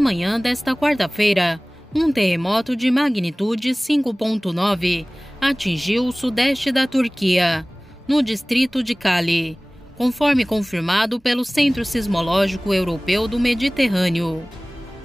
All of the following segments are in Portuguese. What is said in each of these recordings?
manhã desta quarta-feira, um terremoto de magnitude 5.9 atingiu o sudeste da Turquia, no distrito de Cali, conforme confirmado pelo Centro Sismológico Europeu do Mediterrâneo.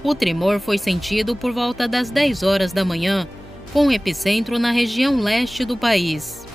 O tremor foi sentido por volta das 10 horas da manhã, com epicentro na região leste do país.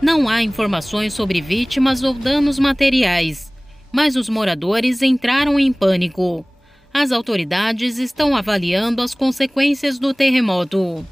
Não há informações sobre vítimas ou danos materiais, mas os moradores entraram em pânico. As autoridades estão avaliando as consequências do terremoto.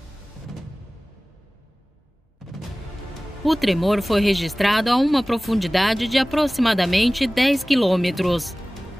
O tremor foi registrado a uma profundidade de aproximadamente 10 quilômetros.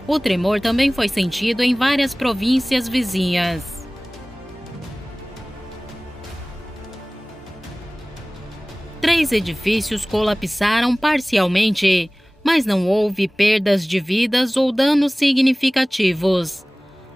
O tremor também foi sentido em várias províncias vizinhas. Três edifícios colapsaram parcialmente, mas não houve perdas de vidas ou danos significativos.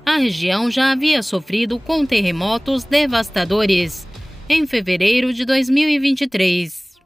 A região já havia sofrido com terremotos devastadores em fevereiro de 2023.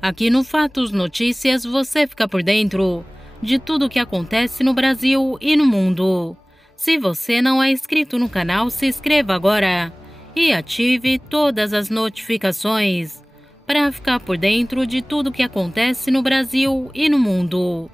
Aqui no Fatos Notícias você fica por dentro de tudo o que acontece no Brasil e no mundo. Se você não é inscrito no canal, se inscreva agora e ative todas as notificações para ficar por dentro de tudo o que acontece no Brasil e no mundo.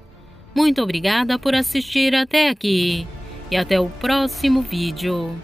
Muito obrigada por assistir até aqui e até o próximo vídeo.